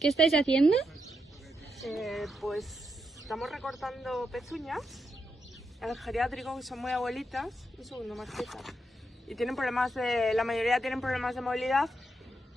¿Qué estáis haciendo? Eh, pues estamos recortando pezuñas. El geriátrico, que son muy abuelitas. Un segundo, Marquita. Y tienen problemas de. La mayoría tienen problemas de movilidad.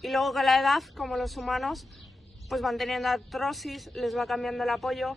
Y luego con la edad, como los humanos, pues van teniendo artrosis, les va cambiando el apoyo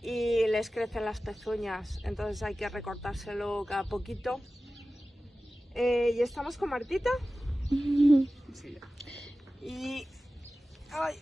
y les crecen las pezuñas. Entonces hay que recortárselo cada poquito. Eh, y estamos con Martita. Y. Ay.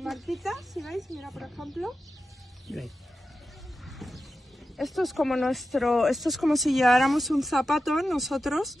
Martita, si veis, mira por ejemplo. Esto es como nuestro. Esto es como si lleváramos un zapato nosotros.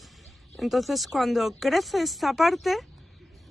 Entonces cuando crece esta parte,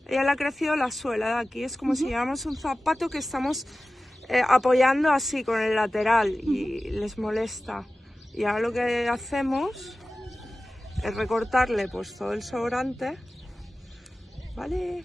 ella le ha crecido la suela de aquí. Es como si lleváramos un zapato que estamos eh, apoyando así con el lateral y les molesta. Y ahora lo que hacemos es recortarle pues todo el sobrante. ¿Vale?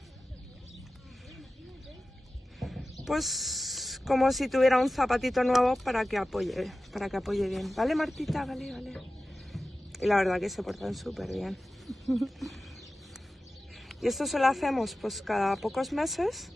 Pues como si tuviera un zapatito nuevo para que apoye, para que apoye bien. ¿Vale, Martita? Vale, vale. Y la verdad que se portan súper bien. Y esto se lo hacemos pues cada pocos meses.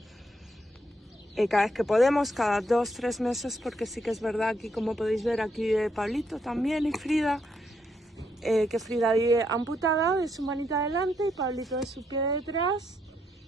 Y cada vez que podemos, cada dos, tres meses, porque sí que es verdad aquí, como podéis ver, aquí de Pablito también y Frida, eh, que Frida vive amputada de su manita delante y Pablito de su pie detrás.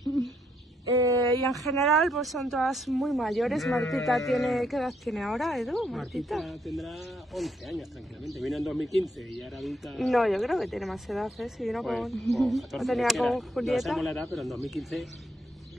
Eh, y en general pues son todas muy mayores. Martita tiene, ¿qué edad tiene ahora, Edu? Martita. Martita tendrá 11 años tranquilamente. Vino en 2015 y ya era adulta. No, yo creo que tiene más edad, ¿eh? Si vino pues, con... o 14, tenía con Julieta. No sabemos la edad, pero en 2015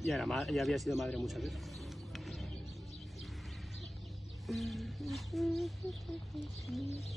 ya, era ma- ya había sido madre muchas veces.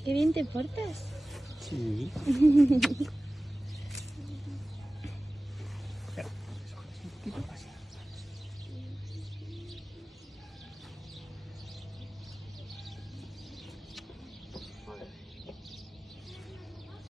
Qué bien te portas. Sí.